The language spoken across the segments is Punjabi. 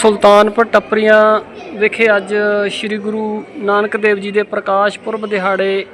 ਸੁਲਤਾਨਪੁਰ ਟੱਪਰੀਆਂ ਵਿਖੇ ਅੱਜ ਸ੍ਰੀ ਗੁਰੂ ਨਾਨਕ ਦੇਵ ਜੀ ਦੇ ਪ੍ਰਕਾਸ਼ ਪੁਰਬ ਦਿਹਾੜੇ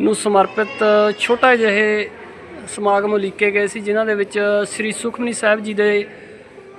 ਨੂੰ ਸਮਰਪਿਤ ਛੋਟਾ ਜਿਹੇ ਸਮਾਗਮ ਉਲੀਕੇ ਗਏ ਸੀ, ਜਿਨ੍ਹਾਂ ਦੇ ਵਿੱਚ ਸ੍ਰੀ ਸੁਖਮਨੀ ਸਾਹਿਬ ਜੀ ਦੇ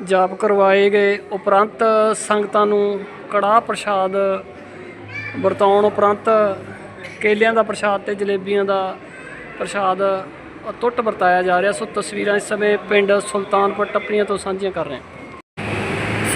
ਜਾਪ ਕਰਵਾਏ ਗਏ। ਉਪਰੰਤ ਸੰਗਤਾਂ ਨੂੰ ਕੜਾਹ ਪ੍ਰਸ਼ਾਦ ਵਰਤਾਉਣ ਉਪਰੰਤ ਕੇਲਿਆਂ ਦਾ ਪ੍ਰਸ਼ਾਦ ਤੇ ਜਲੇਬੀਆਂ ਦਾ ਪ੍ਰਸ਼ਾਦ ਟੁੱਟ ਵਰਤਾਇਆ ਜਾ ਰਿਹਾ। ਸੋ ਤਸਵੀਰਾਂ ਇਸ ਸਮੇਂ ਪਿੰਡ ਸੁਲਤਾਨਪੁਰ ਟੱਪਰੀਆਂ ਤੋਂ ਸਾਂਝੀਆਂ ਕਰ ਰਹੇ ਹਾਂ।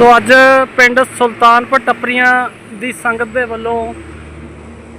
ਸੋ ਅੱਜ ਪਿੰਡ ਸੁਲਤਾਨਪੁਰ ਟੱਪਰੀਆਂ ਦੀ ਸੰਗਤ ਦੇ ਵੱਲੋਂ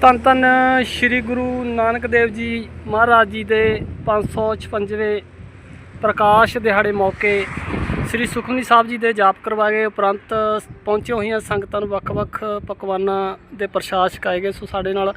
ਧੰਨ ਧੰਨ ਸ੍ਰੀ ਗੁਰੂ ਨਾਨਕ ਦੇਵ ਜੀ ਮਹਾਰਾਜ ਜੀ ਦੇ 556ਵੇਂ ਪ੍ਰਕਾਸ਼ ਦਿਹਾੜੇ ਮੌਕੇ ਸ੍ਰੀ ਸੁਖਮਨੀ ਸਾਹਿਬ ਜੀ ਦੇ ਜਾਪ ਕਰਵਾਏ ਗਏ। ਉਪਰੰਤ ਪਹੁੰਚੇ ਹੋਈਆਂ ਸੰਗਤਾਂ ਨੂੰ ਵੱਖ-ਵੱਖ ਪਕਵਾਨਾਂ ਦੇ ਪ੍ਰਸ਼ਾਦ ਛਕਾਏ ਗਏ। ਸੋ ਸਾਡੇ ਨਾਲ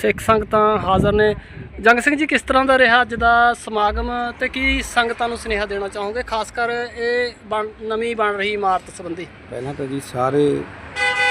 ਸਿੱਖ ਸੰਗਤਾਂ ਹਾਜ਼ਰ ਨੇ। ਜੰਗ ਸਿੰਘ ਜੀ ਕਿਸ ਤਰ੍ਹਾਂ ਦਾ ਰਿਹਾ ਅੱਜ ਦਾ ਸਮਾਗਮ ਤੇ ਕੀ ਸੰਗਤਾਂ ਨੂੰ ਸੁਨੇਹਾ ਦੇਣਾ ਚਾਹੋਗੇ ਖਾਸ ਕਰ ਇਹ ਨਵੀਂ ਬਣ ਰਹੀ ਇਮਾਰਤ ਸੰਬੰਧੀ? ਪਹਿਲਾਂ ਤਾਂ ਜੀ ਸਾਰੇ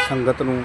ਸੰਗਤ ਨੂੰ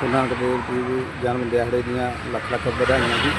ਗੁਰੂ ਨਾਨਕ ਦੇਵ ਜੀ ਦੇ ਜਨਮ ਦਿਹਾੜੇ ਦੀਆਂ ਲੱਖ ਲੱਖ ਵਧਾਈਆਂ ਜੀ।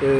ਤੇ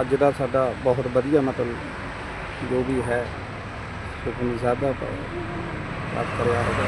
ਅੱਜ ਦਾ ਸਾਡਾ ਬਹੁਤ ਵਧੀਆ ਮਤਲਬ ਜੋ ਵੀ ਹੈ ਸੁਖਮਨੀ ਸਾਹਿਬ ਦਾ ਪਾਠ ਕਰਿਆ ਹੈਗਾ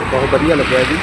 ਇਹ ਬਹੁਤ ਵਧੀਆ ਲੱਗਿਆ ਜੀ।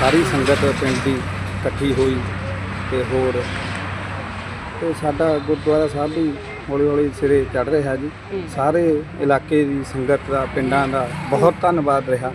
ਸਾਰੀ ਸੰਗਤ ਪਿੰਡ ਦੀ ਇਕੱਠੀ ਹੋਈ ਤੇ ਹੋਰ ਤੇ ਸਾਡਾ ਗੁਰਦੁਆਰਾ ਸਾਹਿਬ ਵੀ ਹੌਲੀ ਹੌਲੀ ਸਿਰੇ ਚੜ ਰਿਹਾ ਜੀ। ਸਾਰੇ ਇਲਾਕੇ ਦੀ ਸੰਗਤ ਦਾ ਪਿੰਡਾਂ ਦਾ ਬਹੁਤ ਧੰਨਵਾਦ ਰਿਹਾ।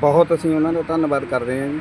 ਬਹੁਤ ਅਸੀਂ ਉਹਨਾਂ ਦਾ ਧੰਨਵਾਦ ਕਰਦੇ ਹਾਂ ਜੀ।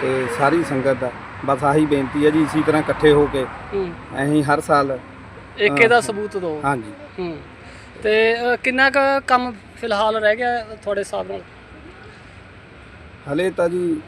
ਤੇ ਸਾਰੀ ਸੰਗਤ ਦਾ ਬਸ ਆਹੀ ਬੇਨਤੀ ਹੈ ਜੀ ਇਸੇ ਤਰ੍ਹਾਂ ਇਕੱਠੇ ਹੋ ਕੇ ਅਸੀਂ ਹਰ ਸਾਲ ਏਕੇ ਦਾ ਸਬੂਤ ਦਿਓ। ਹਾਂਜੀ। ਤੇ ਕਿੰਨਾ ਕੁ ਕੰਮ ਫਿਲਹਾਲ ਰਹਿ ਗਿਆ ਤੁਹਾਡੇ ਹਿਸਾਬ ਨਾਲ? ਹਲੇ ਤਾਂ ਜੀ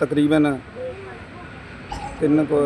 ਤਕਰੀਬਨ ਤਿੰਨ ਕੁ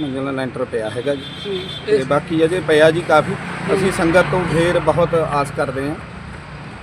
ਮੰਜ਼ਿਲਾਂ ਲੈਂਟਰ ਪਿਆ ਹੈਗਾ ਜੀ। ਤੇ ਬਾਕੀ ਅਜੇ ਪਿਆ ਜੀ ਕਾਫੀ। ਅਸੀਂ ਸੰਗਤ ਤੋਂ ਫੇਰ ਬਹੁਤ ਆਸ ਕਰਦੇ ਹਾਂ।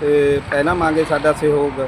ਤੇ ਪਹਿਲਾਂ ਮੰਗੇ ਸਾਡਾ ਸਹਿਯੋਗ।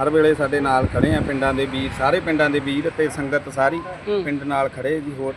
ਹਰ ਵੇਲੇ ਸਾਡੇ ਨਾਲ ਖੜੇ ਆ ਪਿੰਡਾਂ ਦੇ ਵੀਰ ਸਾਰੇ ਪਿੰਡਾਂ ਦੇ ਵੀਰ ਤੇ ਸੰਗਤ ਸਾਰੀ। ਪਿੰਡ ਨਾਲ ਖੜੇ ਜੀ ਹੋਰ।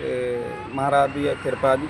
ਤੇ ਮਹਾਰਾਜ ਦੀ ਕਿਰਪਾ ਜੀ।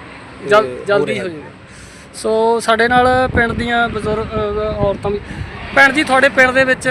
ਜਲਦੀ ਹੋ ਜਾਏਗਾ ਸੋ ਸਾਡੇ ਨਾਲ ਪਿੰਡ ਦੀਆਂ ਬਜ਼ੁਰਗ ਔਰਤਾਂ ਵੀ ਭੈਣ ਜੀ ਤੁਹਾਡੇ ਪਿੰਡ ਦੇ ਵਿੱਚ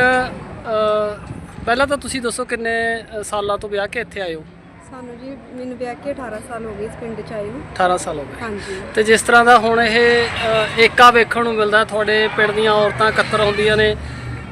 ਪਹਿਲਾਂ ਤਾਂ ਤੁਸੀਂ ਦੱਸੋ ਕਿੰਨੇ ਸਾਲਾਂ ਤੋਂ ਵਿਆਹ ਕੇ ਇੱਥੇ ਆਏ ਹੋ? ਸਾਨੂੰ ਜੀ ਮੈਨੂੰ ਵਿਆਹ ਕੇ 18 ਸਾਲ ਹੋ ਗਏ ਇਸ ਪਿੰਡ ਚ ਆਏ ਨੂੰ। 18 ਸਾਲ ਹੋ ਗਏ। ਹਾਂਜੀ। ਤੇ ਜਿਸ ਤਰ੍ਹਾਂ ਦਾ ਹੁਣ ਇਹ ਅ, ਏਕਾ ਵੇਖਣ ਨੂੰ ਮਿਲਦਾ ਤੁਹਾਡੇ ਪਿੰਡ ਦੀਆਂ ਔਰਤਾਂ ਇਕੱਤਰ ਹੁੰਦੀਆਂ ਨੇ।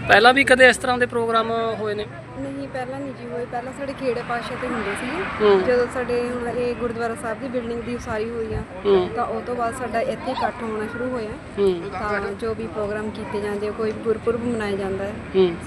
ਪਹਿਲਾਂ ਵੀ ਕਦੇ ਇਸ ਤਰ੍ਹਾਂ ਦੇ ਪ੍ਰੋਗਰਾਮ ਹੋਏ ਨੇ? ਨਹੀਂ ਪਹਿਲਾਂ ਨਹੀਂ ਜੀ ਹੋਏ। ਪਹਿਲਾਂ ਸਾਡੇ ਖੇੜੇ ਪਾਸ਼ਾ ਤੇ ਹੁੰਦੇ ਸੀ। ਜਦੋਂ ਸਾਡੇ ਹੁਣ ਇਹ ਗੁਰਦੁਆਰਾ ਸਾਹਿਬ ਦੀ ਬਿਲਡਿੰਗ ਦੀ ਉਸਾਰੀ ਹੋਈ ਆ ਤਾਂ ਉਹ ਤੋਂ ਬਾਅਦ ਸਾਡਾ ਇੱਥੇ ਇਕੱਠ ਹੋਣਾ ਸ਼ੁਰੂ ਹੋਇਆ। ਤਾਂ ਜੋ ਵੀ ਪ੍ਰੋਗਰਾਮ ਕੀਤੇ ਜਾਂਦੇ ਆ, ਕੋਈ ਗੁਰਪੁਰਬ ਮਨਾਇਆ ਜਾਂਦਾ ਹੈ।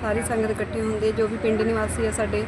ਸਾਰੀ ਸੰਗਤ ਇਕੱਠੇ ਹੁੰਦੇ ਜੋ ਵੀ ਪਿੰਡ ਨਿਵਾਸੀ ਆ ਸਾਡੇ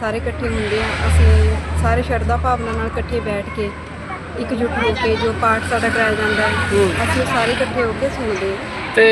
ਸਾਰੇ ਇਕੱਠੇ ਹੁੰਦੇ ਆ। ਅਸੀਂ ਸਾਰੇ ਸ਼ਰਧਾ ਭਾਵਨਾ ਨਾਲ ਇਕੱਠੇ ਬੈਠ ਕੇ ਇਕਜੁੱਟ ਹੋ ਕੇ ਜੋ ਪਾਠ ਸਾਡਾ ਕਰਾਇਆ ਜਾਂਦਾ ਹੈ ਅਸੀਂ ਸਾਰੇ ਇਕੱਠੇ ਹੋ ਕੇ ਸੁਣਦੇ ਤੇ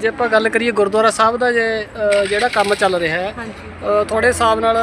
ਜੇ ਆਪਾਂ ਗੱਲ ਕਰੀਏ ਗੁਰਦੁਆਰਾ ਸਾਹਿਬ ਦਾ ਜੇ ਅ, ਜਿਹੜਾ ਕੰਮ ਚੱਲ ਰਿਹਾ ਹੈ ਹਾਂਜੀ। ਅ, ਤੁਹਾਡੇ ਹਿਸਾਬ ਨਾਲ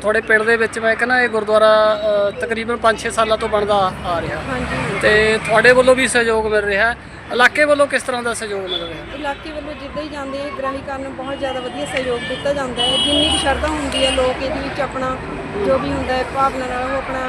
ਤੁਹਾਡੇ ਪਿੰਡ ਦੇ ਵਿੱਚ ਮੈਂ ਕਹਿੰਦਾ ਇਹ ਗੁਰਦੁਆਰਾ ਅ, ਤਕਰੀਬਨ 5-6 ਸਾਲਾਂ ਤੋਂ ਬਣਦਾ ਆ ਰਿਹਾ। ਹਾਂਜੀ ਤੇ ਤੁਹਾਡੇ ਵੱਲੋਂ ਵੀ ਸਹਿਯੋਗ ਮਿਲ ਰਿਹਾ ਹੈ। ਇਲਾਕੇ ਵੱਲੋਂ ਕਿਸ ਤਰ੍ਹਾਂ ਦਾ ਸਹਿਯੋਗ ਮਿਲ ਰਿਹਾ ਇਲਾਕੇ ਵੱਲੋਂ ਜਿੱਦਾਂ ਹੀ ਜਾਂਦੇ ਆ ਗ੍ਰਾਹੀ ਕਰਨ ਬਹੁਤ ਜ਼ਿਆਦਾ ਵਧੀਆ ਸਹਿਯੋਗ ਦਿੱਤਾ ਜਾਂਦਾ ਹੈ। ਜਿੰਨੀ ਕੁ ਸ਼ਰਧਾ ਹੁੰਦੀ ਹੈ ਲੋਕ ਇਹਦੇ ਵਿੱਚ ਆਪਣਾ ਜੋ ਵੀ ਹੁੰਦਾ ਹੈ ਭਾਵਨਾ ਨਾਲ ਉਹ ਆਪਣਾ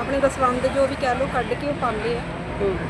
ਆਪਣੇ ਦਸਵੰਦ ਜੋ ਵੀ ਕਹਿ ਲਓ ਕੱਢ ਕੇ ਉਹ ਪਾਉਂਦੇ ਆ।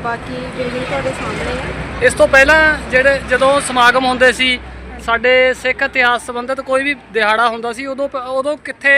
ਬਾਕੀ ਬਿਲਡਿੰਗ ਤੁਹਾਡੇ ਸਾਹਮਣੇ ਆ ਇਸ ਤੋਂ ਪਹਿਲਾਂ ਜਿਹੜੇ ਜਦੋਂ ਸਮਾਗਮ ਹੁੰਦੇ ਸੀ ਸਾਡੇ ਸਿੱਖ ਇਤਿਹਾਸ ਸੰਬੰਧਿਤ ਕੋਈ ਵੀ ਦਿਹਾੜਾ ਹੁੰਦਾ ਸੀ ਉਦੋਂ ਉਦੋਂ ਕਿੱਥੇ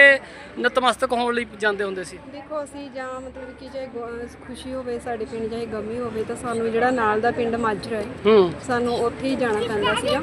ਨਤਮਸਤਕ ਹੋਣ ਲਈ ਜਾਂਦੇ ਹੁੰਦੇ ਸੀ? ਦੇਖੋ ਅਸੀਂ ਜਾਂ ਮਤਲਬ ਕਿ ਗੁ- ਖੁਸ਼ੀ ਹੋਵੇ ਸਾਡੇ ਪਿੰਡ ਚਾਹੇ ਗਮੀ ਹੋਵੇ ਤਾਂ ਸਾਨੂੰ ਜਿਹੜਾ ਨਾਲ ਦਾ ਪਿੰਡ ਮਾਜਰਾ ਹੈ। ਸਾਨੂੰ ਉੱਥੇ ਹੀ ਜਾਣਾ ਪੈਂਦਾ ਸੀਗਾ।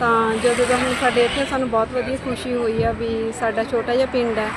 ਤਾਂ ਜਦੋਂ ਦਾ ਹੁਣ ਸਾਡੇ ਇੱਥੇ ਸਾਨੂੰ ਬਹੁਤ ਵਧੀਆ ਖੁਸ਼ੀ ਹੋਈ ਆ ਵੀ ਸਾਡਾ ਛੋਟਾ ਜਿਹਾ ਪਿੰਡ ਹੈ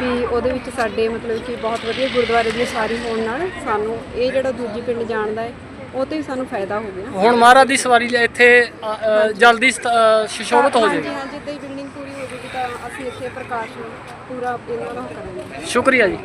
ਵੀ ਉਹਦੇ ਵਿੱਚ ਸਾਡੇ ਮਤਲਬ ਕਿ ਬਹੁਤ ਵਧੀਆ ਗੁਰਦੁਆਰੇ ਦੀ ਸਾਰੀ ਹੋਣ ਨਾਲ ਸਾਨੂੰ ਇਹ ਜਿਹੜਾ ਦੂਜੀ ਪਿੰਡ ਜਾਣਦਾ ਹੈ ਉਹ ਤੇ ਸਾਨੂੰ ਫਾਇਦਾ ਹੋ ਗਿਆ। ਹੁਣ ਮਹਾਰਾਜ ਦੀ ਸਵਾਰੀ ਲਈ ਇੱਥੇ ਅ, ਅ, ਜਲਦੀ ਸਤ- ਅ, ਸੁਸ਼ੋਭਿਤ ਹੋ ਹਾਂਜੀ ਜਾਏਗੀ। ਹਾਂ ਜਿੱਦਾਂ ਹੀ ਬਿਲਡਿੰਗ ਪੂਰੀ ਹੋ ਜਾਏਗੀ ਤਾਂ ਅਸੀਂ ਇੱਥੇ ਪ੍ਰਕਾਸ਼ ਨੂੰ ਪੂਰਾ ਇਹਨਾਂ ਦਾ ਉਹ ਕਰਾਂਗੇ ਸ਼ੁਕਰੀਆ ਜੀ।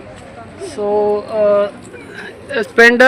ਸੋ ਅ, ਇਸ ਪਿੰਡ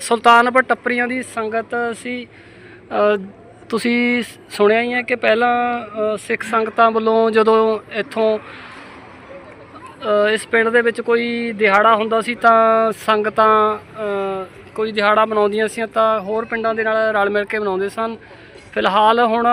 ਸੁਲਤਾਨਪੁਰ ਟੱਪਰੀਆਂ ਦੀ ਸੰਗਤ ਸੀ। ਅ, ਤੁਸੀਂ ਸੁਣਿਆ ਹੀ ਹੈ ਕਿ ਪਹਿਲਾਂ ਅ, ਸਿੱਖ ਸੰਗਤਾਂ ਵੱਲੋਂ ਜਦੋਂ ਇੱਥੋਂ ਇਸ ਪਿੰਡ ਦੇ ਵਿੱਚ ਕੋਈ ਦਿਹਾੜਾ ਹੁੰਦਾ ਸੀ ਤਾਂ ਸੰਗਤਾਂ ਕੋਈ ਦਿਹਾੜਾ ਮਨਾਉਂਦੀਆਂ ਸੀ ਤਾਂ ਹੋਰ ਪਿੰਡਾਂ ਦੇ ਨਾਲ ਰਲ ਮਿਲ ਕੇ ਮਨਾਉਂਦੇ ਸਨ। ਫਿਲਹਾਲ ਹੁਣ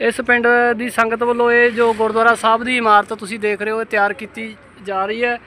ਇਸ ਪਿੰਡ ਦੀ ਸੰਗਤ ਵੱਲੋਂ ਇਹ ਜੋ ਗੁਰਦੁਆਰਾ ਸਾਹਿਬ ਦੀ ਇਮਾਰਤ ਤੁਸੀਂ ਦੇਖ ਰਹੇ ਹੋ, ਇਹ ਤਿਆਰ ਕੀਤੀ ਜਾ ਰਹੀ ਹੈ।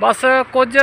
ਬਸ ਕੁਝ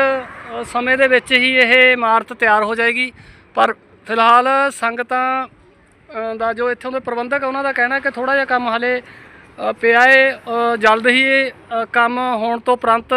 ਸਮੇਂ ਦੇ ਵਿੱਚ ਹੀ ਇਹ ਇਮਾਰਤ ਤਿਆਰ ਹੋ ਜਾਏਗੀ। ਪਰ ਫਿਲਹਾਲ ਸੰਗਤਾਂ ਦਾ ਜੋ ਇੱਥੋਂ ਦੇ ਪ੍ਰਬੰਧਕ ਉਹਨਾਂ ਦਾ ਕਹਿਣਾ ਕਿ ਥੋੜਾ ਜਿਹਾ ਕੰਮ ਹਲੇ ਪਿਆ ਹੈ ਜਲਦ ਹੀ ਇਹ ਕੰਮ ਹੋਣ ਤੋਂ ਉਪਰੰਤ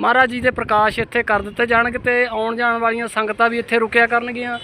ਮਹਾਰਾਜ ਜੀ ਦੇ ਪ੍ਰਕਾਸ਼ ਇੱਥੇ ਕਰ ਦਿੱਤੇ ਜਾਣਗੇ ਤੇ ਆਉਣ ਜਾਣ ਵਾਲੀਆਂ ਸੰਗਤਾਂ ਵੀ ਇੱਥੇ ਰੁਕਿਆ ਕਰਨਗੀਆਂ।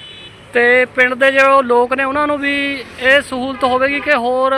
ਤੇ ਪਿੰਡ ਦੇ ਜੋ ਲੋਕ ਨੇ ਉਹਨਾਂ ਨੂੰ ਵੀ ਇਹ ਸਹੂਲਤ ਹੋਵੇਗੀ ਕਿ ਹੋਰ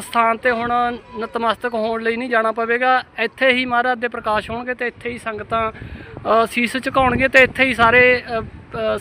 ਸਥਾਨ ਤੇ ਹੁਣ ਨਤਮਸਤਕ ਹੋਣ ਲਈ ਨਹੀਂ ਜਾਣਾ ਪਵੇਗਾ। ਇੱਥੇ ਹੀ ਮਹਾਰਾਜ ਦੇ ਪ੍ਰਕਾਸ਼ ਹੋਣਗੇ ਤੇ ਇੱਥੇ ਹੀ ਸੰਗਤਾਂ ਸੀਸ ਝੁਕਾਉਣਗੇ ਤੇ ਇੱਥੇ ਹੀ ਸਾਰੇ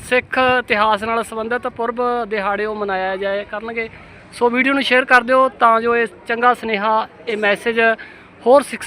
ਸਿੱਖ ਇਤਿਹਾਸ ਨਾਲ ਸੰਬੰਧਿਤ ਪੁਰਬ ਦਿਹਾੜੇ ਉਹ ਮਨਾਇਆ ਜਾਇਆ ਕਰਨਗੇ। ਸੋ ਵੀਡੀਓ ਨੂੰ ਸ਼ੇਅਰ ਕਰ ਦਿਓ ਤਾਂ ਜੋ ਇਹ ਚੰਗਾ ਸੁਨੇਹਾ, ਇਹ ਮੈਸੇਜ ਹੋਰ ਸਿੱਖ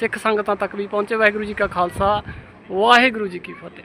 ਸਿੱਖ ਸੰਗਤਾਂ ਤੱਕ ਵੀ ਪਹੁੰਚੇ। ਵਾਹਿਗੁਰੂ ਜੀ ਕਾ ਖਾਲਸਾ, ਵਾਹਿਗੁਰੂ ਜੀ ਕੀ ਫਤਿਹ।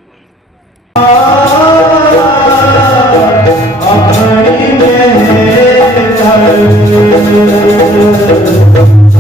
ਆਪਣੀ ਮਿਹਰ ਕਰ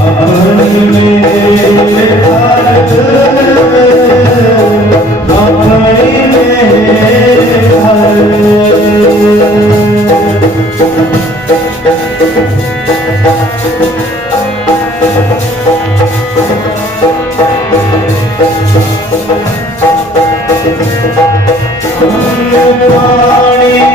ਆਪਣੀ ਮਿਹਰ ਕਰ ਆਪਣੀ ਮਿਹਰ ਕਰ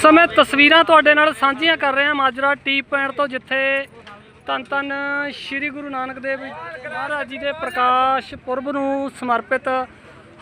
ਇਸ ਸਮੇਂ ਤਸਵੀਰਾਂ ਤੁਹਾਡੇ ਨਾਲ ਸਾਂਝੀਆਂ ਕਰ ਰਹੇ ਹਾਂ ਮਾਜਰਾ ਟੀ ਪੁਆਇੰਟ ਤੋਂ, ਜਿੱਥੇ ਧੰਨ ਧੰਨ ਸ੍ਰੀ ਗੁਰੂ ਨਾਨਕ ਦੇਵ ਮਹਾਰਾਜ ਜੀ ਦੇ ਪ੍ਰਕਾਸ਼ ਪੁਰਬ ਨੂੰ ਸਮਰਪਿਤ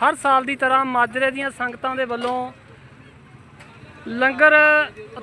ਹਰ ਸਾਲ ਦੀ ਤਰ੍ਹਾਂ ਮਾਜਰੇ ਦੀਆਂ ਸੰਗਤਾਂ ਦੇ ਵੱਲੋਂ ਲੰਗਰ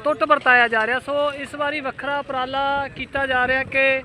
ਟੁੱਟ ਵਰਤਾਇਆ ਜਾ ਰਿਹਾ। ਸੋ ਇਸ ਵਾਰੀ ਵੱਖਰਾ ਉਪਰਾਲਾ ਕੀਤਾ ਜਾ ਰਿਹਾ ਕਿ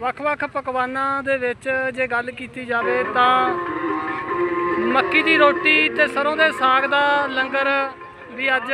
ਵੱਖ-ਵੱਖ ਪਕਵਾਨਾਂ ਦੇ ਵਿੱਚ ਜੇ ਗੱਲ ਕੀਤੀ ਜਾਵੇ ਤਾਂ ਮੱਕੀ ਦੀ ਰੋਟੀ ਤੇ ਸਰੋਂ ਦੇ ਸਾਗ ਦਾ ਲੰਗਰ ਵੀ ਅੱਜ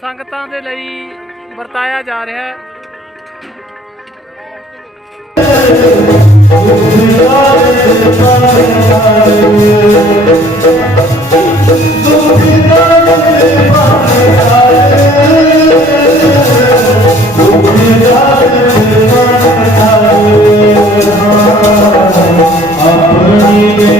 ਸੰਗਤਾਂ ਦੇ ਲਈ ਵਰਤਾਇਆ ਜਾ ਰਿਹਾ ਹੈ।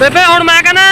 ਬੇਬੇ ਹੁਣ ਮੈਂ ਕਹਿੰਦਾ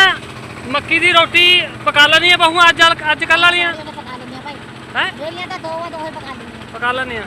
ਮੱਕੀ ਦੀ ਰੋਟੀ ਪਕਾ ਲੈਣੀ ਆ ਬਹੂ ਅੱਜ ਅੱਜ ਕੱਲ ਵਾਲੀਆਂ। ਪਕਾ ਆ ਭਾਈ। ਹੈ? ਵੇਲੀਆਂ ਤਾਂ ਦੋ ਆ ਦੋਹੇ ਪਕਾ ਪਕਾ ਲੈਣੀ ਆ।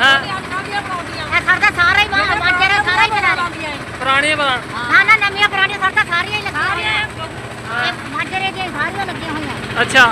ਹਾਂ। ਇਹ ਸਰਦਾ ਸਾਰਾ ਹੀ ਬਾਹਰ ਮਾਜਰਾ ਸਾਰਾ ਹੀ ਬਣਾ ਲਿਆ। ਪੁਰਾਣੀਆਂ ਬਣਾ। ਨਾ ਨਾ ਨਵੀਆਂ ਪੁਰਾਣੀਆਂ ਸਰਦਾ ਸਾਰੀਆਂ ਹੀ ਲੱਗੀਆਂ ਹੋਈਆਂ। ਮਾਜਰੇ ਦੇ ਸਾਰੀਆਂ ਲੱਗੀਆਂ ਹੋਈਆਂ। ਅੱਛਾ।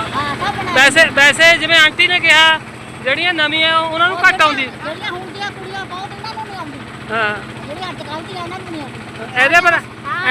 ਵੈਸੇ ਜਿਵੇਂ ਆਂਟੀ ਨੇ ਕਿਹਾ ਜਿਹੜੀਆਂ ਨਵੀਆਂ ਉਹਨਾਂ ਨੂੰ ਘੱਟ ਆਉਂਦੀ। ਜਿਹੜੀਆਂ ਹੁੰਦੀਆਂ ਕੁੜੀਆਂ ਬਹੁਤ ਇਹਨਾਂ ਨੂੰ ਨਹੀਂ ਆਉਂਦੀ। ਹਾਂ। ਜਿਹੜੀ ਅੱਜ ਕੱਲ੍ਹ ਦੀਆਂ ਉਹਨਾਂ ਨੂੰ ਨਹੀਂ ਆਉਂਦੀ। ਇਹਦੇ ਪਰ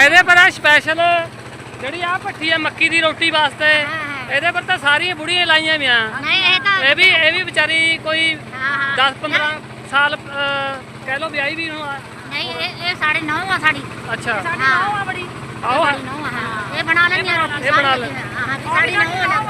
ਇਹਦੇ ਪਰ ਸਪੈਸ਼ਲ ਜਿਹੜੀ ਆ ਭੱਠੀ ਆ ਮੱਕੀ ਦੀ ਰੋਟੀ ਵਾਸਤੇ। ਇਹਦੇ ਪਰ ਤਾਂ ਸਾਰੀਆਂ ਬੁੜੀਆਂ ਲਾਈਆਂ ਵੀਆਂ। ਨਹੀਂ ਇਹ ਤਾਂ ਇਹ ਵੀ ਇਹ ਵੀ ਵਿਚਾਰੀ ਕੋਈ ਹਾਂ ਹਾਂ। 10 15 ਸਾਲ ਅਹ, ਕਹਿ ਲਓ ਵਿਆਹੀ ਵੀ ਹੁਣ ਨਹੀਂ ਇਹ ਇਹ ਸਾਡੇ ਨੌ ਆ ਸਾਡੀ। ਅੱਛਾ। ਹਾਂ। ਆ। ਆਓ ਆ, ਇਹ ਬਣਾ ਲੈਂਦੀ ਆ ਰੋਟੀ ਇਹ ਬਣਾ। ਲੈ। ਹਾਂ ਸਾਡੀ ਨੌ ਆ।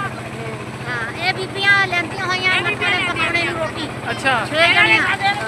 ਹਾਂ ਇਹ ਬੀਬੀਆਂ ਲੈਂਦੀਆਂ ਹੋਈਆਂ ਦੇ ਪਕੌੜੇ ਨੂੰ ਰੋਟੀ। ਅੱਛਾ। ਛੇ ਜਣੀਆਂ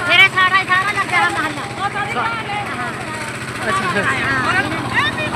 ਫਿਰ ਸਾਰਾ ਹੀ ਸਾਰਾ ਲੱਗਾ ਹੈ। ਮਹੱਲਾ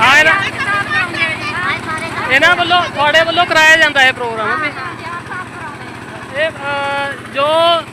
ਇਹਨਾਂ ਆਏ ਘਰ। ਇਹਨਾਂ ਵੱਲੋਂ ਤੁਹਾਡੇ ਵੱਲੋਂ ਕਰਾਇਆ ਜਾਂਦਾ ਇਹ ਪ੍ਰੋਗਰਾਮ। ਇਹ ਜੋ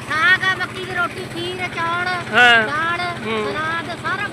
ਸਾਗ ਮੱਕੀ ਦੀ ਰੋਟੀ ਖੀਰ ਚੌਲ ਹਾਂ। ਦਾਲ ਹੂੰ। ਸਲਾਦ ਸਾਰਾ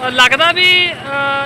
ਕੁਝ ਲੱਗਦਾ ਵੀ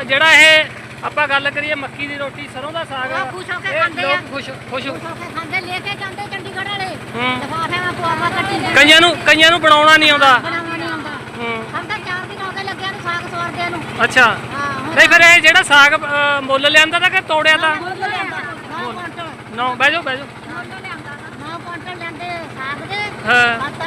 ਜਿਹੜਾ ਇਹ ਆਪਾਂ ਗੱਲ ਕਰੀਏ ਮੱਕੀ ਦੀ ਰੋਟੀ ਸਰੋਂ ਦਾ ਸਾਗ। ਉਹ ਖੁਸ਼ ਹੋ ਕੇ ਇਹ ਖਾਂਦੇ ਆ। ਲੋਕ ਖੁਸ਼ ਖੁਸ਼ ਹੋ- ਖੁਸ਼ ਹੋ ਕੇ ਖਾਂਦੇ ਲੈ ਕੇ ਜਾਂਦੇ ਚੰਡੀਗੜ੍ਹ ਵਾਲੇ। ਹੂੰ। ਲਿਫਾਫੇ ਵਿੱਚ ਪੁਆਵਾ ਦੇ ਕਈਆਂ ਨੂੰ ਕਈਆਂ ਨੂੰ ਬਣਾਉਣਾ ਨਹੀਂ ਆਉਂਦਾ। ਬਣਾਉਣਾ ਨਹੀਂ ਆਉਂਦਾ। ਹੂੰ। ਹਮ ਤਾਂ ਚਾਰ ਦਿਨ ਹੋ ਗਏ ਲੱਗਿਆ ਨੂੰ ਸਾਗ ਸਵਾਰਦੇ ਨੂੰ। ਅੱਛਾ। ਹਾਂ ਹੁਣ ਨਹੀਂ ਫਿਰ ਇਹ ਜਿਹੜਾ ਸਾਗ ਅ, ਮੁੱਲ ਲਿਆਂਦਾ ਤਾਂ ਕਿ ਤੋੜਿਆ ਤਾਂ? ਮੁੱਲ ਲਿਆਂਦਾ। ਨੌ ਕੁਆਂਟਲ। ਨੋ ਬਹਿ ਜਾਓ ਬਹਿ ਜਾਓ। ਮੁੱਲ ਲਿਆਂਦਾ ਨੌ ਕੁਆਂਟਲ ਲੈਂਦੇ ਸਾਗ ਦੇ। ਹਾਂ। ਅੱਧਾ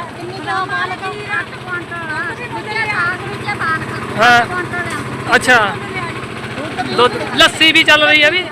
ਕਿੰਨੀ ਕਿਲੋ ਮਾਲਕ 8 ਕੁਆਂਟਲ। ਵਿੱਚੇ ਸਾਗ ਵਿੱਚੇ ਮਾਲਕ? ਹਾਂ। ਕੁਆਂਟਲ ਲਿਆਂਦਾ। ਅੱਛਾ। ਦੁੱਧ ਲੱਸੀ ਵੀ ਚੱਲ ਰਹੀ ਹੈ ਵੀ।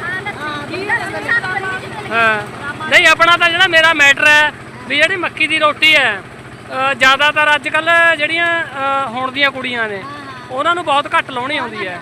ਹਾਂ। ਨਹੀਂ ਆਪਣਾ ਤਾਂ ਜਿਹੜਾ ਮੇਰਾ ਮੈਟਰ ਹੈ ਵੀ ਜਿਹੜੀ ਮੱਕੀ ਦੀ ਰੋਟੀ ਹੈ ਅ, ਜ਼ਿਆਦਾਤਰ ਅੱਜ ਕੱਲ ਜਿਹੜੀਆਂ ਅ, ਹੁਣ ਦੀਆਂ ਕੁੜੀਆਂ ਨੇ ਉਹਨਾਂ ਨੂੰ ਬਹੁਤ ਘੱਟ ਲਾਉਣੀ ਆਉਂਦੀ ਹੈ।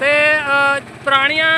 ਤੇ ਅ, ਪੁਰਾਣੀਆਂ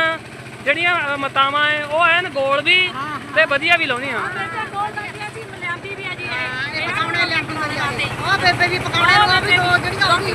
ਜਿਹੜੀਆਂ ਅ, ਮਾਤਾਵਾਂ ਐ ਉਹ ਐਨ ਗੋਲ ਵੀ ਤੇ ਵਧੀਆ ਵੀ ਲਾਉਂਦੀਆਂ ਉਹ ਬੇਬੇ ਵੀ ਪਕਾਉਣੇ ਨੂੰ ਉਹ ਵੀ ਦੋ ਜਿਹੜੀਆਂ ਉਹ ਵੀ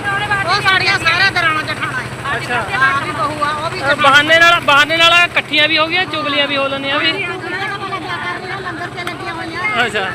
ਸਾਰਾ ਦਰਾਣਾ ਜਠਾਣਾ ਹੈ। ਅੱਛਾ। ਹਾਂ ਵੀ ਬਹੂ ਆ ਉਹ ਵੀ ਅ, ਬਹਾਨੇ ਨਾਲ ਬਹਾਨੇ ਨਾਲ ਇਕੱਠੀਆਂ ਵੀ ਹੋ ਗਈਆਂ ਚੁਗਲੀਆਂ ਵੀ ਹੋ ਲੈਂਦੀਆਂ ਵੀ। ਲੰਗਰ ਤੇ ਲੱਗੀਆਂ ਹੋਈਆਂ ਅੱਛਾ।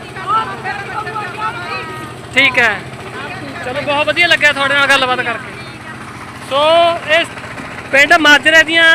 ਠੀਕ ਹੈ। ਚਲੋ ਬਹੁਤ ਵਧੀਆ ਲੱਗਿਆ ਤੁਹਾਡੇ ਨਾਲ ਗੱਲਬਾਤ ਕਰਕੇ। ਸੋ ਇਸ ਪਿੰਡ ਮਾਜਰੇ ਦੀਆਂ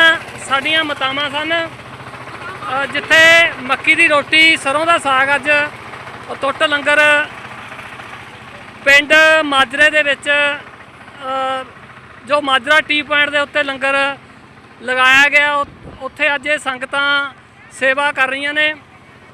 ਸਾਡੀਆਂ ਮਤਾਵਾਂ ਸਨ। ਅ, ਜਿੱਥੇ ਮੱਕੀ ਦੀ ਰੋਟੀ ਸਰੋਂ ਦਾ ਸਾਗ ਅੱਜ ਟੁੱਟ ਲੰਗਰ ਪਿੰਡ ਮਾਜਰੇ ਦੇ ਵਿੱਚ ਅ, ਜੋ ਮਾਜਰਾ ਟੀ ਪੁਆਇੰਟ ਦੇ ਉੱਤੇ ਲੰਗਰ ਲਗਾਇਆ ਗਿਆ ਉੱਥੇ ਅੱਜ ਇਹ ਸੰਗਤਾਂ ਸੇਵਾ ਕਰ ਰਹੀਆਂ ਨੇ।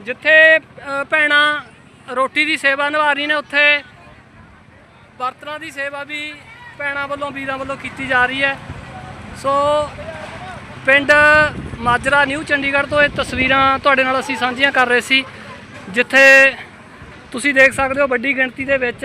ਜਿੱਥੇ ਅ, ਭੈਣਾਂ ਰੋਟੀ ਦੀ ਸੇਵਾ ਨਿਭਾ ਰਹੀਆਂ ਨੇ ਉੱਥੇ ਬਰਤਨਾਂ ਦੀ ਸੇਵਾ ਵੀ ਭੈਣਾਂ ਵੱਲੋਂ ਵੀਰਾਂ ਵੱਲੋਂ ਕੀਤੀ ਜਾ ਰਹੀ ਹੈ। ਸੋ ਪਿੰਡ ਮਾਜਰਾ ਨਿਊ ਚੰਡੀਗੜ੍ਹ ਤੋਂ ਇਹ ਤਸਵੀਰਾਂ ਤੁਹਾਡੇ ਨਾਲ ਅਸੀਂ ਸਾਂਝੀਆਂ ਕਰ ਰਹੇ ਸੀ ਜਿੱਥੇ ਤੁਸੀਂ ਦੇਖ ਸਕਦੇ ਹੋ ਵੱਡੀ ਗਿਣਤੀ ਦੇ ਵਿੱਚ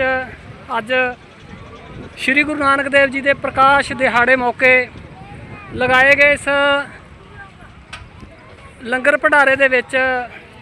ਅੱਜ ਸ੍ਰੀ ਗੁਰੂ ਨਾਨਕ ਦੇਵ ਜੀ ਦੇ ਪ੍ਰਕਾਸ਼ ਦਿਹਾੜੇ ਮੌਕੇ ਲਗਾਏ ਗਏ ਇਸ ਲੰਗਰ ਭੰਡਾਰੇ ਦੇ ਵਿੱਚ,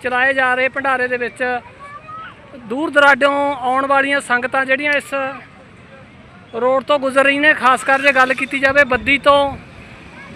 ਚਲਾਏ ਜਾ ਰਹੇ ਭੰਡਾਰੇ ਦੇ ਵਿੱਚ ਦੂਰ ਦਰਾਡੋਂ ਆਉਣ ਵਾਲੀਆਂ ਸੰਗਤਾਂ ਜਿਹੜੀਆਂ ਇਸ ਰੋਡ ਤੋਂ ਗੁਜ਼ਰ ਰਹੀਆਂ ਨੇ, ਖਾਸ ਕਰ ਜੇ ਗੱਲ ਕੀਤੀ ਜਾਵੇ ਬੱਦੀ ਤੋਂ,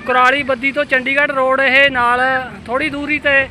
ਕੁਰਾਲੀ ਬੱਦੀ ਤੋਂ ਚੰਡੀਗੜ੍ਹ ਰੋਡ, ਇਹ ਨਾਲ ਥੋੜੀ ਦੂਰੀ ਤੇ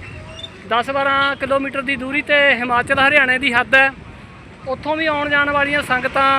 10-12 ਕਿਲੋਮੀਟਰ ਦੀ ਦੂਰੀ ਤੇ ਹਿਮਾਚਲ ਹਰਿਆਣੇ ਦੀ ਹੱਦ ਹੈ। ਉੱਥੋਂ ਵੀ ਆਉਣ ਜਾਣ ਵਾਲੀਆਂ ਸੰਗਤਾਂ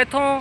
ਇੱਥੋਂ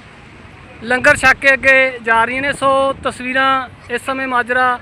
ਲੰਗਰ ਛੱਕ ਕੇ ਅੱਗੇ ਜਾ ਰਹੀਆਂ ਨੇ, ਸੋ ਤਸਵੀਰਾਂ ਇਸ ਸਮੇਂ ਮਾਜਰਾ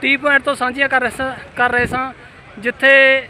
ਟੀ ਪੁਆਇੰਟ ਤੋਂ ਸਾਂਝੀਆਂ ਕਰ ਰਹੇ ਸਾਂ ਕਰ ਰਹੇ ਸਾਂ, ਜਿੱਥੇ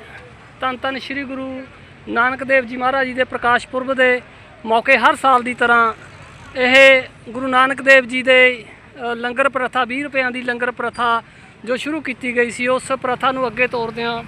ਧੰਨ ਧੰਨ ਸ੍ਰੀ ਗੁਰੂ ਨਾਨਕ ਦੇਵ ਜੀ ਮਹਾਰਾਜ ਜੀ ਦੇ ਪ੍ਰਕਾਸ਼ ਪੁਰਬ ਦੇ ਮੌਕੇ ਹਰ ਸਾਲ ਦੀ ਤਰ੍ਹਾਂ ਇਹ ਗੁਰੂ ਨਾਨਕ ਦੇਵ ਜੀ ਦੇ ਲੰਗਰ ਪ੍ਰਥਾ 20 ਰੁਪਿਆਂ ਦੀ ਲੰਗਰ ਪ੍ਰਥਾ ਜੋ ਸ਼ੁਰੂ ਕੀਤੀ ਗਈ ਸੀ, ਉਸ ਪ੍ਰਥਾ ਨੂੰ ਅੱਗੇ ਤੋਰਦਿਆਂ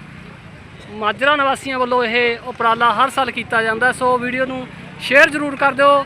ਮਾਜਰਾ ਨਿਵਾਸੀਆਂ ਵੱਲੋਂ ਇਹ ਉਪਰਾਲਾ ਹਰ ਸਾਲ ਕੀਤਾ ਜਾਂਦਾ। ਸੋ ਵੀਡੀਓ ਨੂੰ ਸ਼ੇਅਰ ਜ਼ਰੂਰ ਕਰ ਦਿਓ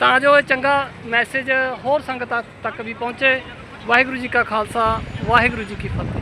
ਤਾਂ ਜੋ ਇਹ ਚੰਗਾ ਮੈਸੇਜ ਹੋਰ ਸੰਗਤਾਂ ਤੱਕ ਵੀ ਪਹੁੰਚੇ। ਵਾਹਿਗੁਰੂ ਜੀ ਕਾ ਖਾਲਸਾ, ਵਾਹਿਗੁਰੂ ਜੀ ਕੀ ਫਤਿਹ।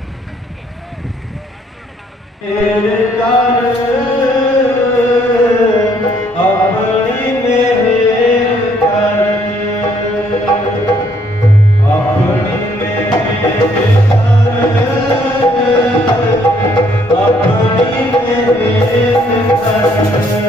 ਤੇਰੇ ਦਰ ਆਪਣੀ ਮਿਹਰ ਕਰ ਆਪਣੀ ਮਿਹਰ ਕਰ ਆਪਣੀ ਮਿਹਰ ਕਰ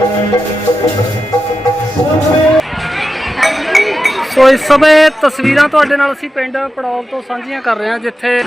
ਸੋ ਇਸ ਸਮੇਂ ਤਸਵੀਰਾਂ ਤੁਹਾਡੇ ਨਾਲ ਅਸੀਂ ਪਿੰਡ ਪੜੌਲ ਤੋਂ ਸਾਂਝੀਆਂ ਕਰ ਰਹੇ ਹਾਂ, ਜਿੱਥੇ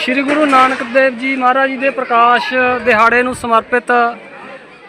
ਸ੍ਰੀ ਗੁਰੂ ਨਾਨਕ ਦੇਵ ਜੀ ਮਹਾਰਾਜ ਜੀ ਦੇ ਪ੍ਰਕਾਸ਼ ਦਿਹਾੜੇ ਨੂੰ ਸਮਰਪਿਤ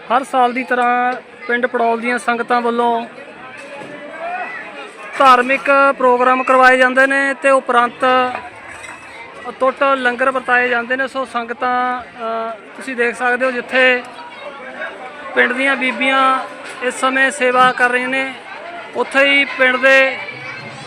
ਹਰ ਸਾਲ ਦੀ ਤਰ੍ਹਾਂ ਪਿੰਡ ਪੜੌਲ ਦੀਆਂ ਸੰਗਤਾਂ ਵੱਲੋਂ ਧਾਰਮਿਕ ਪ੍ਰੋਗਰਾਮ ਕਰਵਾਏ ਜਾਂਦੇ ਨੇ ਤੇ ਉਪਰੰਤ ਅਟੁੱਟ ਲੰਗਰ ਵਰਤਾਏ ਜਾਂਦੇ ਨੇ। ਸੋ ਸੰਗਤਾਂ ਤੁਸੀਂ ਦੇਖ ਸਕਦੇ ਹੋ ਜਿੱਥੇ ਪਿੰਡ ਦੀਆਂ ਬੀਬੀਆਂ ਇਸ ਸਮੇਂ ਸੇਵਾ ਕਰ ਰਹੀਆਂ ਨੇ। ਉੱਥੇ ਹੀ ਪਿੰਡ ਦੇ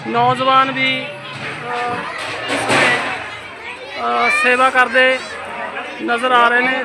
ਨੌਜਵਾਨ ਵੀ ਇਸ ਸਮੇਂ ਸੇਵਾ ਕਰਦੇ ਨਜ਼ਰ ਆ ਰਹੇ ਨੇ।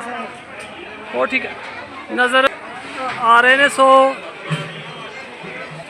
ਉਹ ਠੀਕ ਨਜ਼ਰ ਆ ਰਹੇ ਨੇ। ਸੋ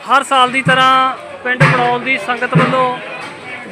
ਹਰ ਸਾਲ ਦੀ ਤਰ੍ਹਾਂ ਪਿੰਡ ਬਣਾਉਣ ਦੀ ਸੰਗਤ ਵੱਲੋਂ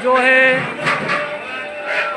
ਜੋ ਇਹ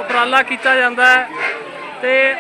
ਉਪਰਾਲਾ ਕੀਤਾ ਜਾਂਦਾ ਹੈ ਤੇ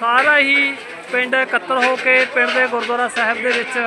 ਸਾਰਾ ਹੀ ਪਿੰਡ ਇਕੱਤਰ ਹੋ ਕੇ ਪਿੰਡ ਦੇ ਗੁਰਦੁਆਰਾ ਸਾਹਿਬ ਦੇ ਵਿੱਚ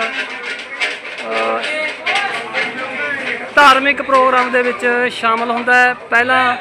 ਧਾਰਮਿਕ ਪ੍ਰੋਗਰਾਮ ਦੇ ਵਿੱਚ ਸ਼ਾਮਲ ਹੁੰਦਾ ਹੈ। ਪਹਿਲਾਂ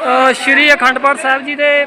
ਅ, ਸ਼੍ਰੀ ਅਖੰਡ ਪਾਠ ਸਾਹਿਬ ਜੀ ਦੇ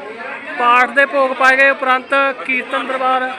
ਪਾਠ ਦੇ ਭੋਗ ਪਾਏ ਗਏ। ਉਪਰੰਤ ਕੀਰਤਨ ਦਰਬਾਰ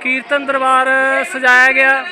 ਕੀਰਤਨ ਦਰਬਾਰ ਸਜਾਇਆ ਗਿਆ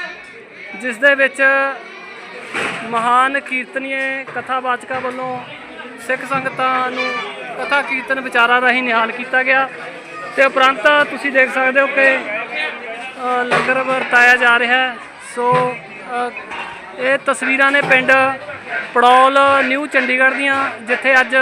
ਜਿਸ ਦੇ ਵਿੱਚ ਮਹਾਨ ਕੀਰਤਨੀਏ ਕਥਾਵਾਚਕਾਂ ਵੱਲੋਂ ਸਿੱਖ ਸੰਗਤਾਂ ਨੂੰ ਕਥਾ ਕੀਰਤਨ ਵਿਚਾਰਾਂ ਰਾਹੀਂ ਨਿਹਾਲ ਕੀਤਾ ਗਿਆ। ਤੇ ਉਪਰੰਤ ਤੁਸੀਂ ਦੇਖ ਸਕਦੇ ਹੋ ਕਿ ਲੰਗਰ ਵਰਤਾਇਆ ਜਾ ਰਿਹਾ ਹੈ। ਸੋ ਇਹ ਤਸਵੀਰਾਂ ਨੇ ਪਿੰਡ ਪੜੌਲ, ਨਿਊ ਚੰਡੀਗੜ੍ਹ ਦੀਆਂ, ਜਿੱਥੇ ਅੱਜ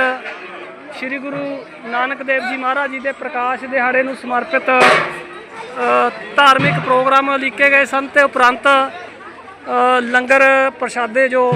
ਸ੍ਰੀ ਗੁਰੂ ਨਾਨਕ ਦੇਵ ਜੀ ਮਹਾਰਾਜ ਜੀ ਦੇ ਪ੍ਰਕਾਸ਼ ਦਿਹਾੜੇ ਨੂੰ ਸਮਰਪਿਤ ਧਾਰਮਿਕ ਪ੍ਰੋਗਰਾਮ ਲਿਖੇ ਗਏ ਸਨ ਤੇ ਉਪਰੰਤ ਲੰਗਰ ਪ੍ਰਸ਼ਾਦੇ ਜੋ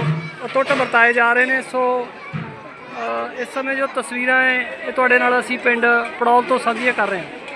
ਟੁੱਟ ਵਰਤਾਏ ਜਾ ਰਹੇ ਨੇ। ਸੋ ਇਸ ਸਮੇਂ ਜੋ ਤਸਵੀਰਾਂ ਹੈ, ਇਹ ਤੁਹਾਡੇ ਨਾਲ ਅਸੀਂ ਪਿੰਡ ਪੜੌਲ ਤੋਂ ਸਾਂਝੀਆਂ ਕਰ ਰਹੇ ਹਾਂ।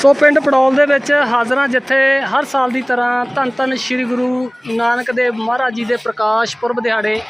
ਸੋ ਪਿੰਡ ਪੜੌਲ ਦੇ ਵਿੱਚ ਹਾਜ਼ਰਾਂ ਜਿੱਥੇ ਹਰ ਸਾਲ ਦੀ ਤਰ੍ਹਾਂ ਧੰਨ ਧੰਨ ਸ੍ਰੀ ਗੁਰੂ ਨਾਨਕ ਦੇਵ ਮਹਾਰਾਜ ਜੀ ਦੇ ਪ੍ਰਕਾਸ਼ ਪੁਰਬ ਦਿਹਾੜੇ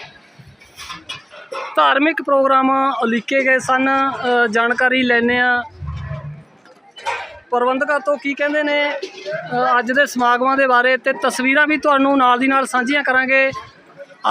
ਧਾਰਮਿਕ ਪ੍ਰੋਗਰਾਮ ਉਲੀਕੇ ਗਏ ਸਨ ਜਾਣਕਾਰੀ ਲੈਣੇ ਆ ਪ੍ਰਬੰਧਕਾਂ ਤੋਂ ਕੀ ਕਹਿੰਦੇ ਨੇ ਅੱਜ ਦੇ ਸਮਾਗਮਾਂ ਦੇ ਬਾਰੇ ਤੇ ਤਸਵੀਰਾਂ ਵੀ ਤੁਹਾਨੂੰ ਨਾਲ ਦੀ ਨਾਲ ਸਾਂਝੀਆਂ ਕਰਾਂਗੇ।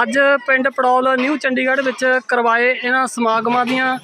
ਅੱਜ ਪਿੰਡ ਪੜੌਲ ਨਿਊ ਚੰਡੀਗੜ੍ਹ ਵਿੱਚ ਕਰਵਾਏ ਇਹਨਾਂ ਸਮਾਗਮਾਂ ਦੀਆਂ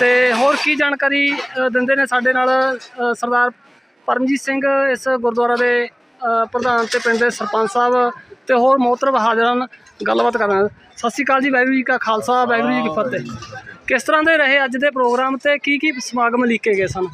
ਤੇ ਹੋਰ ਕੀ ਜਾਣਕਾਰੀ ਦਿੰਦੇ ਨੇ ਸਾਡੇ ਨਾਲ ਸਰਦਾਰ ਪਰਮਜੀਤ ਸਿੰਘ ਇਸ ਗੁਰਦੁਆਰਾ ਦੇ ਪ੍ਰਧਾਨ ਤੇ ਪਿੰਡ ਦੇ ਸਰਪੰਚ ਸਾਹਿਬ ਤੇ ਹੋਰ ਮੋਹਤਰਬ ਹਾਜ਼ਰ ਹਨ। ਗੱਲਬਾਤ ਕਰਾਂਗੇ ਸਤਿ ਸ਼੍ਰੀ ਅਕਾਲ ਜੀ, ਵਾਹਿਗੁਰੂ ਜੀ ਕਾ ਖਾਲਸਾ, ਵਾਹਿਗੁਰੂ ਜੀ ਕੀ ਫਤਿਹ। ਕਿਸ ਤਰ੍ਹਾਂ ਦੇ ਰਹੇ ਅੱਜ ਦੇ ਪ੍ਰੋਗਰਾਮ ਤੇ ਕੀ ਕੀ ਸਮਾਗਮ ਲਿਖੇ ਗਏ ਸਨ?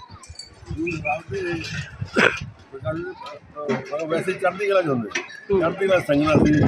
ਵੈਸੇ ਚੜ੍ਹਦੀ ਕਲਾ 'ਚ ਚੜ੍ਹਦੀ ਕਲਾ ਸੰਗਤ ਸੀ।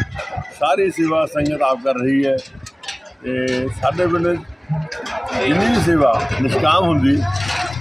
ਸਾਰੀ ਸੇਵਾ ਸੰਗਤ ਆਪ ਕਰ ਰਹੀ ਹੈ। ਤੇ ਸਾਡੇ ਪਿੰਡ ਜਿੰਨੀ ਵੀ ਸੇਵਾ ਨਿਸ਼ਕਾਮ ਹੁੰਦੀ।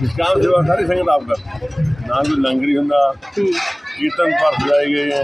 ਨਿਸ਼ਕਾਮ ਸੇਵਾ ਸਾਰੀ ਸੰਗਤ ਆਪ ਕਰ ਨਾ ਕੋਈ ਲੰਗਰੀ ਹੁੰਦਾ ਕੀਰਤਨ ਪਾਠ ਸਜਾਏ ਗਏ ਹੈ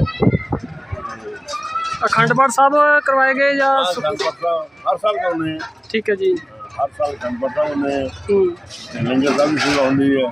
ਅਖੰਡ ਪਾਠ ਸਾਹਿਬ ਕਰਵਾਏ ਗਏ ਜਾਂ ਹਰ ਸਾਲ ਪੱਕਾ ਹਰ ਸਾਲ ਕਰਨੇ ਠੀਕ ਹੈ ਜੀ। ਹਰ ਸਾਲ ਅਖੰਡ ਪਾਠ ਹੁੰਦੇ ਹੈ ਹੂੰ। ਤੇ ਲੰਗਰ ਦੀ ਸੇਵਾ ਹੁੰਦੀ ਹੈ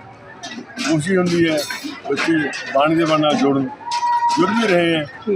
ਖੁਸ਼ੀ ਹੁੰਦੀ ਹੈ ਬੱਚੇ ਬਾਣੀ ਦੇ ਬਾਣੀ ਜੁੜਨ ਜੁੜ ਵੀ ਰਹੇ ਹੈ ਹੂੰ।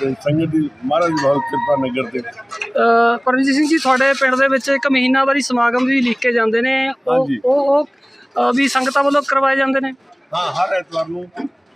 ਤੇ ਸੰਗਤ ਦੀ ਮਹਾਰਾਜ ਦੀ ਬਹੁਤ ਕਿਰਪਾ ਨਗਰ ਤੇ। ਅ, ਪਰਮਜੀਤ ਸਿੰਘ ਜੀ ਤੁਹਾਡੇ ਪਿੰਡ ਦੇ ਵਿੱਚ ਇੱਕ ਮਹੀਨਾਵਾਰੀ ਸਮਾਗਮ ਵੀ ਲਿਖੇ ਜਾਂਦੇ ਨੇ। ਉਹ ਹਾਂਜੀ। ਉਹ ਵੀ ਸੰਗਤਾਂ ਵੱਲੋਂ ਕਰਵਾਏ ਜਾਂਦੇ ਨੇ? ਹਾਂ ਹਰ ਐਤਵਾਰ ਨੂੰ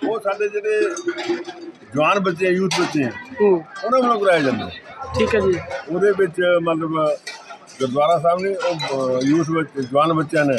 ਉਹ ਸਾਡੇ ਜਿਹੜੇ ਜਵਾਨ ਬੱਚੇ ਯੂਥ ਬੱਚੇ ਹੂੰ। ਉਹਨਾਂ ਵੱਲੋਂ ਕਰਾਇਆ ਜਾਂਦਾ। ਠੀਕ ਹੈ ਜੀ। ਉਹਦੇ ਵਿੱਚ ਮਤਲਬ ਗੁਰਦੁਆਰਾ ਸਾਹਿਬ ਨੇ ਉਹ ਯੂਥ ਵਿੱਚ ਜਵਾਨ ਬੱਚਿਆਂ ਨੇ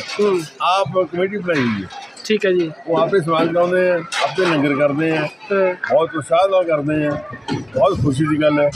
ਆਪ ਕਮੇਟੀ ਬਣਾਈ ਹੋਈ ਹੈ। ਠੀਕ ਹੈ ਜੀ। ਉਹ ਆਪੇ ਸਮਾਜ ਕਰਾਉਂਦੇ ਆ ਆਪੇ ਲੰਗਰ ਕਰਦੇ ਆ ਬਹੁਤ ਉਤਸ਼ਾਹ ਨਾਲ ਕਰਦੇ ਆ ਬਹੁਤ ਖੁਸ਼ੀ ਦੀ ਗੱਲ ਹੈ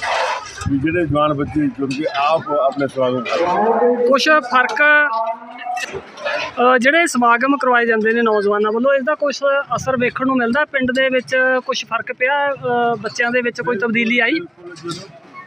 ਵੀ ਜਿਹੜੇ ਜਵਾਨ ਬੱਚੇ ਜੁੜ ਕੇ ਆਪ ਆਪਣੇ ਸਵਾਗਤ ਕਰਦੇ ਕੁਝ ਫ਼ਰਕ ਜਿਹੜੇ ਸਮਾਗਮ ਕਰਵਾਏ ਜਾਂਦੇ ਨੇ ਨੌਜਵਾਨਾਂ ਵੱਲੋਂ ਇਸ ਦਾ ਕੁਝ ਅਸਰ ਵੇਖਣ ਨੂੰ ਮਿਲਦਾ? ਪਿੰਡ ਦੇ ਵਿੱਚ ਕੁਝ ਫ਼ਰਕ ਪਿਆ? ਬੱਚਿਆਂ ਦੇ ਵਿੱਚ ਕੋਈ ਤਬਦੀਲੀ ਆਈ?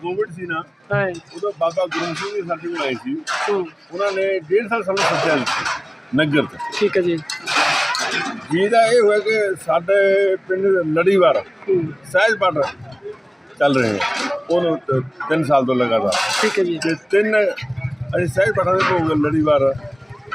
ਕੋਵਿਡ ਸੀ ਨਾ ਹੈ। ਉਦੋਂ ਬਾਬਾ ਗੁਰੂ ਸਿੰਘ ਜੀ ਸਾਡੇ ਕੋਲ ਆਏ ਸੀ। ਉਹਨਾਂ ਨੇ ਡੇਢ ਸਾਲ ਸਾਨੂੰ ਸੱਚਿਆ ਨਗਰ ਤੇ। ਠੀਕ ਹੈ ਜੀ। ਜਿਹਦਾ ਇਹ ਹੋਇਆ ਕਿ ਸਾਡੇ ਪਿੰਡ ਲੜੀਵਾਰ ਸਹਿਜ ਪਾਠ ਚੱਲ ਰਹੇ ਉਹਨੂੰ ਤ- ਤਿੰਨ ਸਾਲ ਤੋਂ ਲਗਾਤਾਰ। ਠੀਕ ਹੈ ਜੀ। ਤੇ ਤਿੰਨ ਅਸੀਂ ਸਹਿਜ ਦੇ ਭੋਗ ਲੜੀਵਾਰ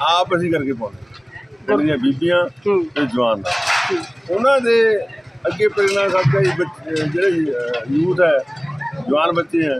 ਆਪ ਅਸੀਂ ਕਰਕੇ ਪਾਉਂਦੇ ਦੀਆਂ ਬੀਬੀਆਂ ਤੇ ਜਵਾਨ ਦਾ। ਉਹਨਾਂ ਦੇ ਅੱਗੇ ਪ੍ਰੇਰਣਾ ਸਾਡੇ ਜਿਹੜੇ ਯੂਥ ਹੈ ਜਵਾਨ ਬੱਚੇ ਹੈ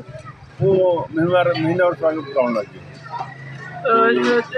ਉਹ ਮਹੀਨਾਵਾਰ ਮਹੀਨਾਵਾਰ ਸਵਾਗਤ ਕਰਾਉਣ ਲੱਗ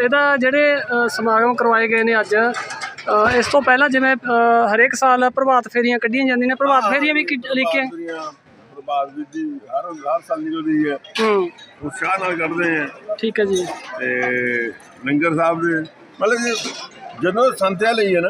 ਇਹਦਾ ਜਿਹੜੇ ਸਮਾਗਮ ਕਰਵਾਏ ਗਏ ਨੇ ਅੱਜ ਇਸ ਤੋਂ ਪਹਿਲਾਂ ਜਿਵੇਂ ਹਰੇਕ ਸਾਲ ਪ੍ਰਭਾਤ ਫੇਰੀਆਂ ਕੱਢੀਆਂ ਜਾਂਦੀਆਂ ਨੇ। ਪ੍ਰਭਾਤ ਫੇਰੀਆਂ ਵੀ ਬਾਦਰੀਆਂ, ਪ੍ਰਭਾਤ ਵੀ ਦੀ ਹਰ ਹਰ ਸਾਲ ਨਿਕਲਦੀ ਹੈ। ਹੂੰ। ਉਤਸ਼ਾਹ ਨਾਲ ਕਰਦੇ ਹੈ। ਠੀਕ ਹੈ ਜੀ। ਤੇ ਲੰਗਰ ਸਾਹਿਬ ਦੇ। ਮਤਲਬ ਜਦੋਂ ਸੰਥਿਆ ਲਈ ਹੈ ਨਾ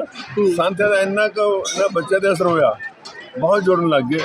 ਸੰਥਿਆ ਦਾ ਇੰਨਾ ਕੁ ਨਾ ਬੱਚੇ ਦੇ ਅਸਰ ਹੋਇਆ ਬਹੁਤ ਜੁੜਨ ਲੱਗ ਗਏ।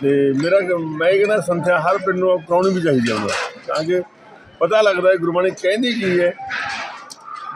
ਤੇ ਮੇਰਾ ਮੈਂ ਕਹਿੰਦਾ ਸੰਥਿਆ ਹਰ ਪਿੰਡ ਨੂੰ ਕਰਾਉਣੀ ਵੀ ਚਾਹੀਦੀ ਹੈ ਤਾਂ ਕਿ ਪਤਾ ਲੱਗਦਾ ਹੈ ਗੁਰਬਾਣੀ ਕਹਿੰਦੀ ਕੀ ਹੈ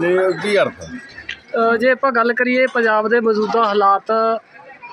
ਤੇ ਕੀ ਅਰਥ ਹੈ। ਜੇ ਆਪਾਂ ਗੱਲ ਕਰੀਏ ਪੰਜਾਬ ਦੇ ਮੌਜੂਦਾ ਹਾਲਾਤ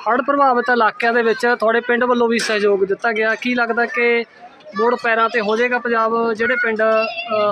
ਹੜ੍ਹ ਪ੍ਰਭਾਵਿਤ ਇਲਾਕਿਆਂ ਦੇ ਵਿੱਚ ਤੁਹਾਡੇ ਪਿੰਡ ਵੱਲੋਂ ਵੀ ਸਹਿਯੋਗ ਦਿੱਤਾ ਗਿਆ। ਕੀ ਲੱਗਦਾ ਕਿ ਬੋੜ ਪੈਰਾਂ ਤੇ ਹੋ ਜਾਏਗਾ ਪੰਜਾਬ ਜਿਹੜੇ ਪਿੰਡ ਅ,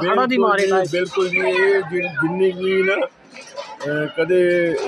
ਹੜ੍ਹਾਂ ਦੀ ਮਾਰੇ ਨਾਲ ਬਿਲਕੁਲ ਜੀ ਇਹ ਜਿ- ਜਿੰਨੀ ਕੀ ਨਾ ਅਹ ਕਦੇ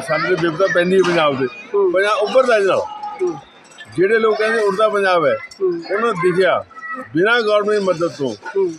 ਸਾਡੇ ਤੇ ਵਿਪਤਾ ਪੈਂਦੀ ਹੈ ਪੰਜਾਬ ਦੇ ਹੂੰ। ਪੰਜਾਬ ਉੱਭਰਦਾ ਨਾਲ ਹੂੰ, ਜਿਹੜੇ ਲੋਕ ਕਹਿੰਦੇ ਉੜਦਾ ਪੰਜਾਬ ਹੈ ਹੂੰ, ਉਹਨਾਂ ਨੂੰ ਦਿਖਿਆ ਬਿਨਾਂ ਗਵਰਨਮੈਂਟ ਮਦਦ ਤੋਂ। ਹੂੰ,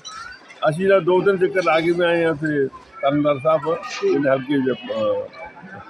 ਅਸੀਂ ਤਾਂ ਦੋ ਦਿਨ ਚੱਕਰ ਲਾ ਕੇ ਵੀ ਆਏ ਹਾਂ ਉੱਥੇ ਤਰਨਤਾਰਨ ਸਾਹਿਬ ਇਹਦੇ ਹਲਕੇ ਅਹ, ਰਾ-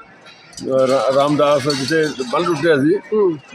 ਰਾਮਦਾਸ ਜਿੱਥੇ ਬਲ ਟੁੱਟਿਆ ਸੀ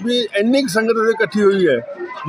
ਵੀ ਇੰਨੀ ਸੰਗਤ ਉੱਥੇ ਇਕੱਠੀ ਹੋਈ ਹੈ।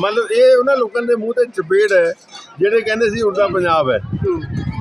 ਮਤਲਬ ਇਹ ਉਹਨਾਂ ਲੋਕਾਂ ਦੇ ਮੂੰਹ ਤੇ ਚਪੇੜ ਹੈ ਜਿਹੜੇ ਕਹਿੰਦੇ ਸੀ ਉੜਦਾ ਪੰਜਾਬ ਹੈ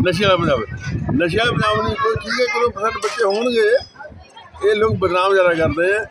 ਨਸ਼ੇ ਵਾਲਾ ਪੰਜਾਬ ਹੈ। ਨਸ਼ੇ ਵਾਲਾ ਪੰਜਾਬ ਨਹੀਂ ਕੋਈ ਠੀਕ ਹੈ ਕੋਈ ਪਰਸੈਂਟ ਬੱਚੇ ਹੋਣਗੇ ਇਹ ਲੋਕ ਬਦਨਾਮ ਜ਼ਿਆਦਾ ਕਰਦੇ ਆ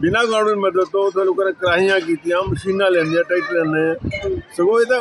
ਬਿਨਾਂ ਗਵਰਨਮੈਂਟ ਮਦਦ ਤੋਂ ਉਹ ਲੋਕਾਂ ਨੇ ਕਰਾਹੀਆਂ ਕੀਤੀਆਂ ਮਸ਼ੀਨਾਂ ਲੈਂਦੀਆਂ ਟਰੈਕਟਰ ਲੈਂਦੇ ਸਗੋਂ ਇਹਦਾ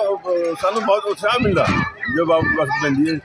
ਸਾਨੂੰ ਬਹੁਤ ਉਤਸ਼ਾਹ ਮਿਲਦਾ ਜੋ ਬਾਪ ਬਸ ਪੈਂਦੀ ਹੈ।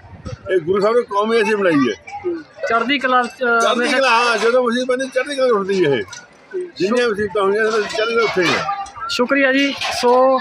ਇਹ ਗੁਰੂ ਸਾਹਿਬ ਨੇ ਕੌਮ ਹੀ ਐਸੀ ਬਣਾਈ ਹੈ। ਚੜ੍ਹਦੀ ਕਲਾ ਚੜ੍ਹਦੀ ਕਲਾ ਹਾਂ ਜਦੋਂ ਮੁਸੀਬਤ ਪੈਂਦੀ ਚੜ੍ਹਦੀ ਕਲਾ ਉੱਠਦੀ ਹੈ ਇਹ। ਜਿੰਨੀਆਂ ਮੁਸੀਬਤਾਂ ਹੋਈਆਂ ਉਹਨਾਂ ਚੜ੍ਹਦੀ ਕਲਾ ਉੱਥੇ ਹੀ। ਹੈ ਸ਼ੁਕਰੀਆ ਜੀ। ਸੋ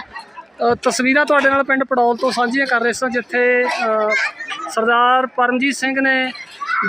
ਤਸਵੀਰਾਂ ਤੁਹਾਡੇ ਨਾਲ ਪਿੰਡ ਪੜੌਲ ਤੋਂ ਸਾਂਝੀਆਂ ਕਰ ਰਹੇ ਸਾਂ ਜਿੱਥੇ ਸਰਦਾਰ ਪਰਮਜੀਤ ਸਿੰਘ ਨੇ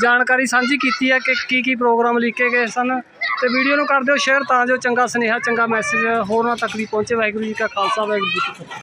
ਜਾਣਕਾਰੀ ਸਾਂਝੀ ਕੀਤੀ ਹੈ ਕਿ ਕੀ ਕੀ ਪ੍ਰੋਗਰਾਮ ਲਿਖੇ ਗਏ ਸਨ। ਤੇ ਵੀਡੀਓ ਨੂੰ ਕਰ ਦਿਓ ਸ਼ੇਅਰ ਤਾਂ ਜੋ ਚੰਗਾ ਸੁਨੇਹਾ ਚੰਗਾ ਮੈਸੇਜ ਹੋਰਾਂ ਤੱਕ ਵੀ ਪਹੁੰਚੇ। ਵਾਹਿਗੁਰੂ ਜੀ ਕਾ ਖਾਲਸਾ ਵਾਹਿਗੁਰੂ ਜੀ ਕੀ ਫਤਿਹ।